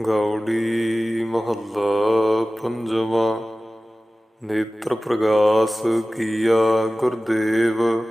ਗੌੜੀ ਮਹੱਲਾ ਪੰਜਵਾਂ। ਨੇਤਰ ਪ੍ਰਗਾਸ ਕੀਆ ਗੁਰਦੇਵ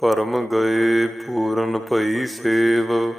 ਪਰਮ ਗਏ ਪੂਰਨ ਭਈ ਸੇਵ।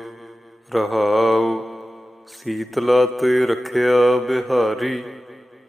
ਰਹਾਉ, ਸੀਤਲਾ ਤੇ ਰਖਿਆ ਬਿਹਾਰੀ,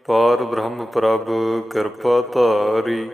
ਪਾਰ ਬ੍ਰਹਮ ਪ੍ਰਭ ਕਿਰਪਾ ਧਾਰੀ।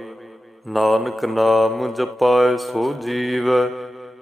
ਨਾਨਕ ਨਾਮ ਜਪਾਏ ਸੋ ਜੀਵੈ,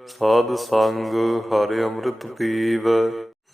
ਸਾਧ ਸੰਗ ਹਰਿ ਅੰਮ੍ਰਿਤ ਪੀਵ।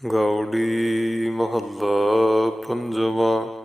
ਗੌੜੀ ਮਹੱਲਾ ਪੰਜਵਾਂ।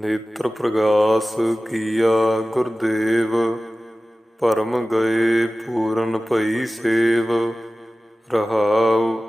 ਨੇਤਰ ਪ੍ਰਗਾਸ ਕੀਆ ਗੁਰਦੇਵ, ਭਰਮ ਗਏ ਪੂਰਨ ਭਈ ਸੇਵ। ਰਹਾਉ,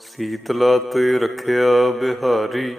ਸੀਤਲਾ ਤੇ ਰਖਿਆ ਬਿਹਾਰੀ,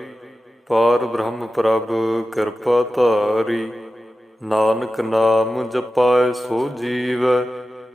ਪਾਰ ਬ੍ਰਹਮ ਪ੍ਰਭ ਕਿਰਪਾ ਧਾਰੀ। ਨਾਨਕ ਨਾਮ ਜਪਾਏ ਸੋ ਜੀਵੈ,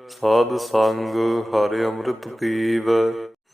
ਸਾਧ ਸੰਗ ਹਰਿ ਅੰਮ੍ਰਿਤ ਪੀਵ।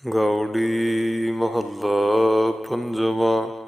ਗੌੜੀ ਮਹੱਲਾ ਪੰਜਵਾਂ।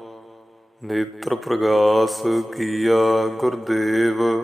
ਨੇਤਰ ਪ੍ਰਗਾਸ ਕੀਆ ਗੁਰਦੇਵ,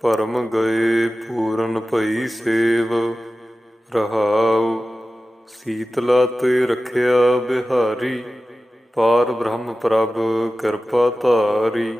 ਭਰਮ ਗਏ ਪੂਰਨ ਭਈ ਸੇਵ। ਰਹਾਉ, ਸੀਤਲਾ ਤੇ ਰਖਿਆ ਬਿਹਾਰੀ, ਪਾਰ ਬ੍ਰਹਮ ਪ੍ਰਭ ਕਿਰਪਾ ਧਾਰੀ।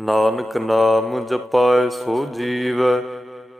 ਨਾਨਕ ਨਾਮ ਜਪਾਏ ਸੋ ਜੀਵੈ,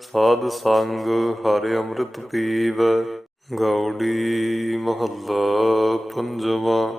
ਸਾਧ ਸੰਗ ਹਰਿ ਅੰਮ੍ਰਿਤ ਪੀਵੈ। ਗੌੜੀ ਮਹੱਲਾ ਪੰਜਵਾਂ।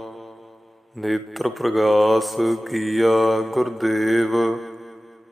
ਨੇਤਰ ਪ੍ਰਗਾਸ ਕੀਆ ਗੁਰਦੇਵ,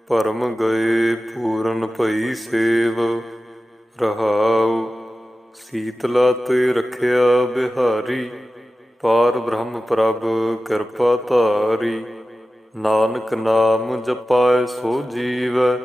ਭਰਮ ਗਏ ਪੂਰਨ ਭਈ ਸੇਵ। ਰਹਾਉ, ਸੀਤਲਾ ਤੇ ਰਖਿਆ ਬਿਹਾਰੀ, ਪਾਰ ਬ੍ਰਹਮ ਪ੍ਰਭ ਕਿਰਪਾ ਧਾਰੀ। ਨਾਨਕ ਨਾਮ ਜਪਾਏ ਸੋ ਜੀਵੈ,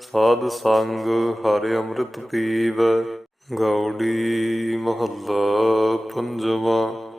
ਸਾਧ ਸੰਗ ਹਰਿ ਅੰਮ੍ਰਿਤ ਪੀਵੈ। ਗੌੜੀ ਮਹੱਲਾ ਪੰਜਵਾਂ।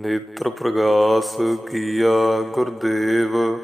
ਨੇਤਰ ਪ੍ਰਗਾਸ ਕੀਆ ਗੁਰਦੇਵ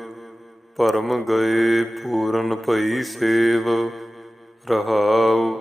ਪਰਮ ਗਏ ਪੂਰਨ ਭਈ ਸੇਵ। ਰਹਾਉ,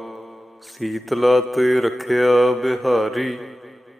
ਸੀਤਲਾ ਤੇ ਰਖਿਆ ਬਿਹਾਰੀ,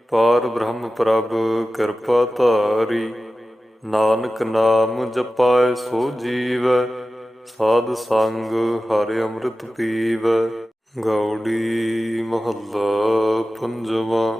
ਪਾਰ ਬ੍ਰਹਮ ਪ੍ਰਭ ਕਿਰਪਾ ਧਾਰੀ। ਨਾਨਕ ਨਾਮ ਜਪਾਏ ਸੋ ਜੀਵ, ਸਾਧ ਸੰਗ ਹਰਿ ਅੰਮ੍ਰਿਤ ਪੀਵੈ। ਗੌੜੀ ਮਹੱਲਾ ਪੰਜਵਾਂ,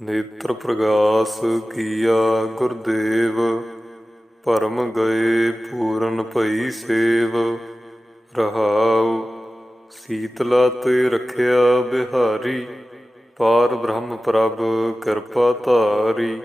ਨੇਤਰ ਪ੍ਰਗਾਸ ਕੀਆ ਗੁਰਦੇਵ, ਭਰਮ ਗਏ ਪੂਰਨ ਭਈ ਸੇਵ, ਰਹਾਉ ਸੀਤਲਾ ਤੇ ਰਖਿਆ ਬਿਹਾਰੀ, ਪਾਰ ਬ੍ਰਹਮ ਪ੍ਰਭ ਕਿਰਪਾ ਧਾਰੀ,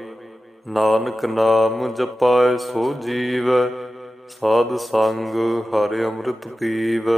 ਨਾਨਕ ਨਾਮ ਜਪਾਏ ਸੋ ਜੀਵੈ, ਸਾਧ ਸੰਗ ਹਰਿ ਅੰਮ੍ਰਿਤ ਪੀਵ।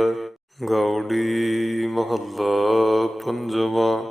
ਗੌੜੀ ਮਹੱਲਾ ਪੰਜਵਾਂ।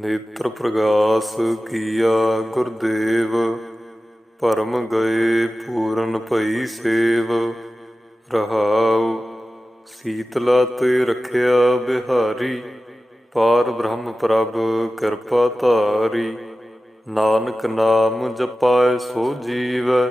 ਨੇਤਰ ਪ੍ਰਗਾਸ ਕੀਆ ਗੁਰਦੇਵ, ਭਰਮ ਗਏ ਪੂਰਨ ਭਈ ਸੇਵ। ਰਹਾਉ, ਸੀਤਲਾ ਤੇ ਰਖਿਆ ਬਿਹਾਰੀ, ਪਾਰ ਬ੍ਰਹਮ ਪ੍ਰਭ ਕਿਰਪਾ ਧਾਰੀ। ਨਾਨਕ ਨਾਮ ਜਪਾਏ ਸੋ ਜੀਵੈ,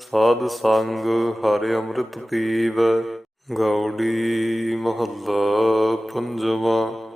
ਸਾਧ ਸੰਗ ਹਰਿ ਅੰਮ੍ਰਿਤ ਪੀਵੈ। ਗੌੜੀ ਮਹੱਲਾ ਪੰਜਵਾਂ।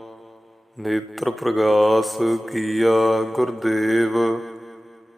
ਨੇਤਰ ਪ੍ਰਗਾਸ ਕੀਆ ਗੁਰਦੇਵ,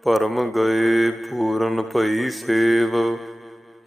ਭਰਮ ਗਏ ਪੂਰਨ ਭਈ ਸੇਵ।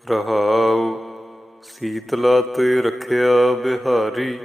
ਰਹਾਉ, ਸੀਤਲਾ ਤੇ ਰਖਿਆ ਬਿਹਾਰੀ,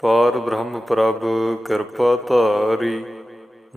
ਪਾਰ ਬ੍ਰਹਮ ਪ੍ਰਭ ਕਿਰਪਾ ਧਾਰੀ।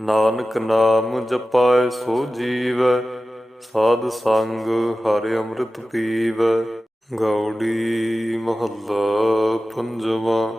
ਨਾਨਕ ਨਾਮ ਜਪਾਏ ਸੋ ਜੀਵ, ਸਾਧ ਸੰਗ ਹਰਿ ਅੰਮ੍ਰਿਤ ਪੀਵੈ। ਗੌੜੀ ਮਹੱਲਾ ਪੰਜਵਾਂ।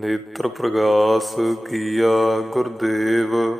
ਨੇਤਰ ਪ੍ਰਗਾਸ ਕੀਆ ਗੁਰਦੇਵ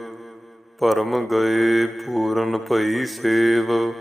ਪਰਮ ਗਏ ਪੂਰਨ ਭਈ ਸੇਵ।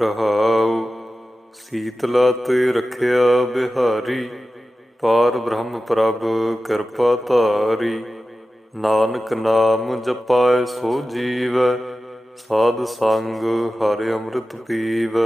ਰਹਾਉ, ਸੀਤਲਾ ਤੇ ਰਖਿਆ ਬਿਹਾਰੀ, ਪਾਰ ਬ੍ਰਹਮ ਪ੍ਰਭ ਕਿਰਪਾ ਧਾਰੀ। ਨਾਨਕ ਨਾਮ ਜਪਾਏ ਸੋ ਜੀਵੈ, ਸਾਧ ਸੰਗ ਹਰਿ ਅੰਮ੍ਰਿਤ ਪੀਵ।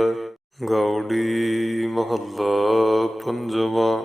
ਗੌੜੀ ਮਹੱਲਾ ਪੰਜਵਾਂ,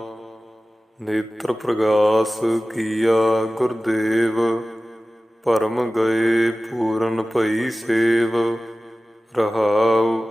ਨੇਤਰ ਪ੍ਰਗਾਸ ਕੀਆ ਗੁਰਦੇਵ, ਭਰਮ ਗਏ ਪੂਰਨ ਭਈ ਸੇਵ, ਰਹਾਉ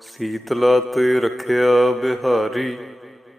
ਸੀਤਲਾ ਤੇ ਰਖਿਆ ਬਿਹਾਰੀ,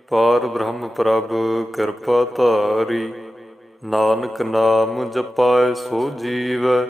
ਪਾਰ ਬ੍ਰਹਮ ਪ੍ਰਭ ਕਿਰਪਾ ਧਾਰੀ, ਨਾਨਕ ਨਾਮ ਜਪਾਏ ਸੋ ਜੀਵੈ,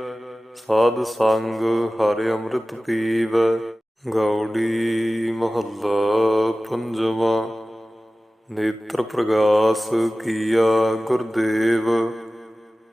ਸਾਧ ਸੰਗ ਹਰਿ ਅੰਮ੍ਰਿਤ ਪੀਵ। ਗੌੜੀ ਮਹੱਲਾ ਪੰਜਵਾਂ। ਨੇਤਰ ਪ੍ਰਗਾਸ ਕੀਆ ਗੁਰਦੇਵ,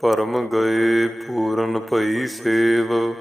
ਭਰਮ ਗਏ ਪੂਰਨ ਭਈ ਸੇਵ।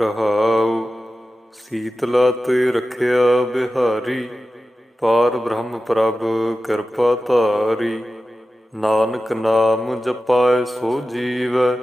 ਰਹਾਉ, ਸੀਤਲਾ ਤੇ ਰਖਿਆ ਬਿਹਾਰੀ, ਪਾਰ ਬ੍ਰਹਮ ਪ੍ਰਭ ਕਿਰਪਾ ਧਾਰੀ। ਨਾਨਕ ਨਾਮ ਜਪਾਏ ਸੋ ਜੀਵੈ,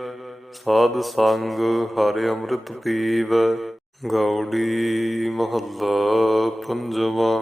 ਸਾਧ ਸੰਗ ਹਰਿ ਅੰਮ੍ਰਿਤ ਪੀਵੈ। ਗੌੜੀ ਮਹੱਲਾ ਪੰਜਵਾਂ।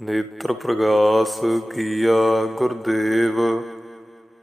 ਨੇਤਰ ਪ੍ਰਗਾਸ ਕੀਆ ਗੁਰਦੇਵ,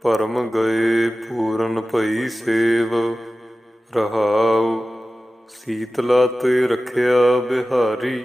ਭਰਮ ਗਏ ਪੂਰਨ ਭਈ ਸੇਵ। ਰਹਾਉ, ਸੀਤਲਾ ਤੇ ਰਖਿਆ ਬਿਹਾਰੀ,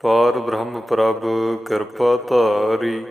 ਪਾਰ ਬ੍ਰਹਮ ਪ੍ਰਭ ਕਿਰਪਾ ਧਾਰੀ।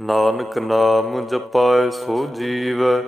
ਨਾਨਕ ਨਾਮ ਜਪਾਏ ਸੋ ਜੀਵੈ,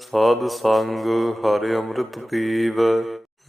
ਸਾਧ ਸੰਗ ਹਰਿ ਅੰਮ੍ਰਿਤ ਪੀਵੈ।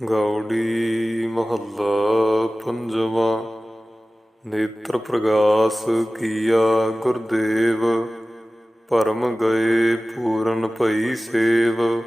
ਗੌੜੀ ਮਹੱਲਾ ਪੰਜਵਾਂ। ਨੇਤਰ ਪ੍ਰਗਾਸ ਕੀਆ ਗੁਰਦੇਵ, ਭਰਮ ਗਏ ਪੂਰਨ ਭਈ ਸੇਵ।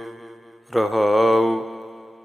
ਰਹਾਉ,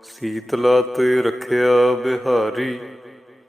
ਸੀਤਲਾ ਤੇ ਰਖਿਆ ਬਿਹਾਰੀ,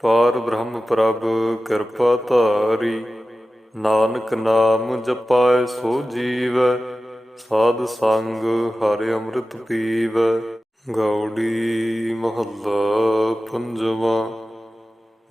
ਪਾਰ ਬ੍ਰਹਮ ਪ੍ਰਭ ਕਿਰਪਾ ਧਾਰੀ। ਨਾਨਕ ਨਾਮ ਜਪਾਏ ਸੋ ਜੀਵ, ਸਾਧ ਸੰਗ ਹਰਿ ਅੰਮ੍ਰਿਤ ਪੀਵੈ। ਗੌੜੀ ਮਹੱਲਾ ਪੰਜਵਾਂ।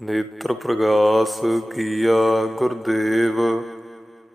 ਨੇਤਰ ਪ੍ਰਗਾਸ ਕੀਆ ਗੁਰਦੇਵ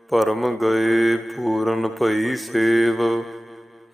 ਪਰਮ ਗਏ ਪੂਰਨ ਭਈ ਸੇਵ।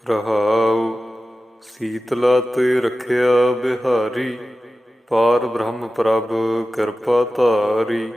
ਰਹਾਉ, ਸੀਤਲਾ ਤੇ ਰਖਿਆ ਬਿਹਾਰੀ, ਪਾਰ ਬ੍ਰਹਮ ਪ੍ਰਭ ਕਿਰਪਾ ਧਾਰੀ।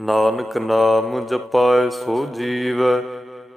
ਨਾਨਕ ਨਾਮ ਜਪਾਏ ਸੋ ਜੀਵ,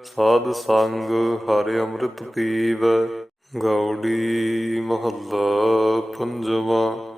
ਸਾਧ ਸੰਗ ਹਰਿ ਅੰਮ੍ਰਿਤ ਪੀਵੈ। ਗੌੜੀ ਮਹੱਲਾ ਪੰਜਵਾਂ।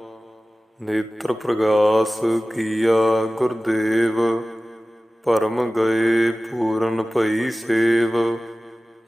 ਨੇਤਰ ਪ੍ਰਗਾਸ ਕੀਆ ਗੁਰਦੇਵ, ਭਰਮ ਗਏ ਪੂਰਨ ਭਈ ਸੇਵ।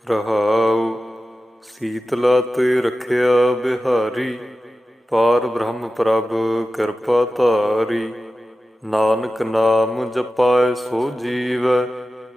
ਰਹਾਉ, ਸੀਤਲਾ ਤੇ ਰਖਿਆ ਬਿਹਾਰੀ, ਪਾਰ ਬ੍ਰਹਮ ਪ੍ਰਭ ਕਿਰਪਾ ਧਾਰੀ। ਨਾਨਕ ਨਾਮ ਜਪਾਏ ਸੋ ਜੀਵੈ,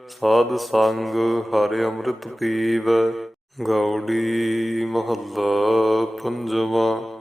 ਸਾਧ ਸੰਗ ਹਰਿ ਅੰਮ੍ਰਿਤ ਪੀਵੈ। ਗੌੜੀ ਮਹੱਲਾ ਪੰਜਵਾਂ।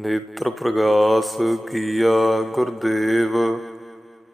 ਨੇਤਰ ਪ੍ਰਗਾਸ ਕੀਆ ਗੁਰਦੇਵ,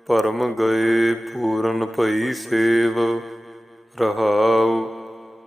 ਭਰਮ ਗਏ ਪੂਰਨ ਭਈ ਸੇਵ। ਰਹਾਉ,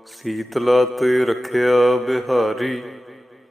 ਸੀਤਲਾ ਤੇ ਰਖਿਆ ਬਿਹਾਰੀ,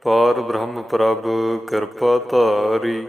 ਪਾਰ ਬ੍ਰਹਮ ਪ੍ਰਭ ਕਿਰਪਾ ਧਾਰੀ।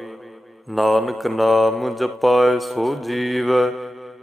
ਨਾਨਕ ਨਾਮ ਜਪਾਏ ਸੋ ਜੀਵੈ,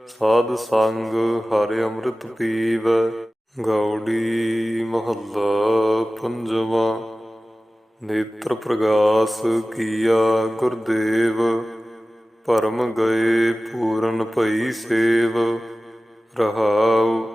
ਸਾਧ ਸੰਗ ਹਰਿ ਅੰਮ੍ਰਿਤ ਪੀਵੈ। ਗੌੜੀ ਮਹੱਲਾ ਪੰਜਵਾਂ। ਨੇਤਰ ਪ੍ਰਗਾਸ ਕੀਆ ਗੁਰਦੇਵ, ਭਰਮ ਗਏ ਪੂਰਨ ਭਈ ਸੇਵ। ਰਹਾਉ,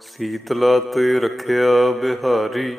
ਸੀਤਲਾ ਤੇ ਰਖਿਆ ਬਿਹਾਰੀ,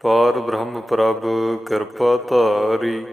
ਪਾਰ ਬ੍ਰਹਮ ਪ੍ਰਭ ਕਿਰਪਾ ਧਾਰੀ।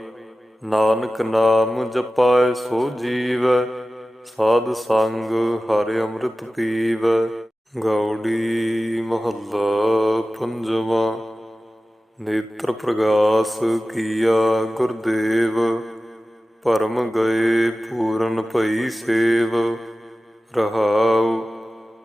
ਨਾਨਕ ਨਾਮ ਜਪਾਏ ਸੋ ਜੀਵੈ, ਸਾਧ ਸੰਗ ਹਰਿ ਅੰਮ੍ਰਿਤ ਪੀਵੈ। ਗੌੜੀ ਮਹੱਲਾ ਪੰਜਵਾਂ। ਨੇਤਰ ਪ੍ਰਗਾਸ ਕੀਆ ਗੁਰਦੇਵ ਪਰਮ ਗਏ ਪੂਰਨ ਭਈ ਸੇਵ। ਰਹਾਉ,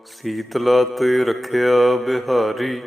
ਸੀਤਲਾ ਤੇ ਰਖਿਆ ਬਿਹਾਰੀ,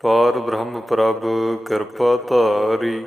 ਪਾਰ ਬ੍ਰਹਮ ਪ੍ਰਭ ਕਿਰਪਾ ਧਾਰੀ।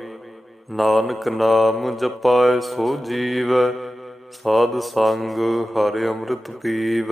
ਨਾਨਕ ਨਾਮ ਜਪਾਏ ਸੋ ਜੀਵ, ਸਾਧ ਸੰਗ ਹਰਿ ਅੰਮ੍ਰਿਤ ਪੀਵ।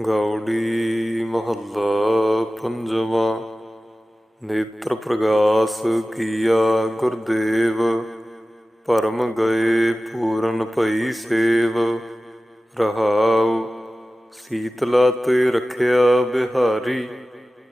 ਗੌੜੀ ਮਹੱਲਾ ਪੰਜਵਾਂ। ਨੇਤਰ ਪ੍ਰਗਾਸ ਕੀਆ ਗੁਰਦੇਵ, ਭਰਮ ਗਏ ਪੂਰਨ ਭਈ ਸੇਵ। ਰਹਾਉ, ਸੀਤਲਾ ਤੇ ਰਖਿਆ ਬਿਹਾਰੀ,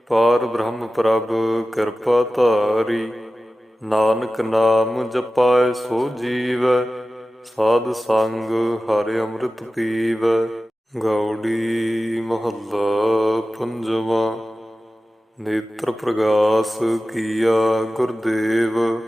ਪਾਰ ਬ੍ਰਹਮ ਪ੍ਰਭ ਕਿਰਪਾ ਧਾਰੀ। ਨਾਨਕ ਨਾਮ ਜਪਾਏ ਸੋ ਜੀਵੈ, ਸਾਧ ਸੰਗ ਹਰਿ ਅੰਮ੍ਰਿਤ ਪੀਵੈ। ਗੌੜੀ ਮਹੱਲਾ ਪੰਜਵਾਂ। ਨੇਤਰ ਪ੍ਰਗਾਸ ਕੀਆ ਗੁਰਦੇਵ,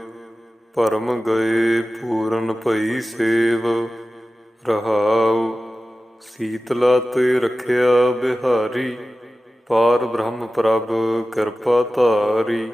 ਭਰਮ ਗਏ ਪੂਰਨ ਭਈ ਸੇਵ। ਰਹਾਉ, ਸੀਤਲਾ ਤੇ ਰਖਿਆ ਬਿਹਾਰੀ, ਪਾਰ ਬ੍ਰਹਮ ਪ੍ਰਭ ਕਿਰਪਾ ਧਾਰੀ।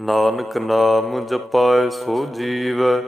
ਨਾਨਕ ਨਾਮ ਜਪਾਏ ਸੋ ਜੀਵੈ,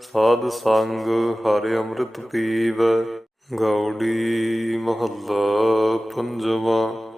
ਸਾਧ ਸੰਗ ਹਰਿ ਅੰਮ੍ਰਿਤ ਪੀਵੈ। ਗੌੜੀ ਮਹੱਲਾ ਪੰਜਵਾਂ।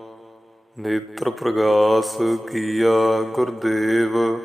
ਨੇਤਰ ਪ੍ਰਗਾਸ ਕੀਆ ਗੁਰਦੇਵ,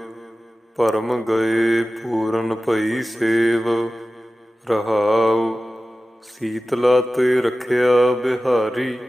ਭਰਮ ਗਏ ਪੂਰਨ ਭਈ ਸੇਵ। ਰਹਾਉ, ਸੀਤਲਾ ਤੇ ਰਖਿਆ ਬਿਹਾਰੀ,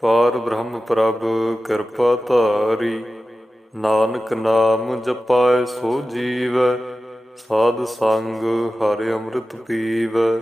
ਪਾਰ ਬ੍ਰਹਮ ਪ੍ਰਭ ਕਿਰਪਾ ਧਾਰੀ। ਨਾਨਕ ਨਾਮ ਜਪਾਏ ਸੋ ਜੀਵ, ਸਾਧ ਸੰਗ ਹਰਿ ਅੰਮ੍ਰਿਤ ਪੀਵ।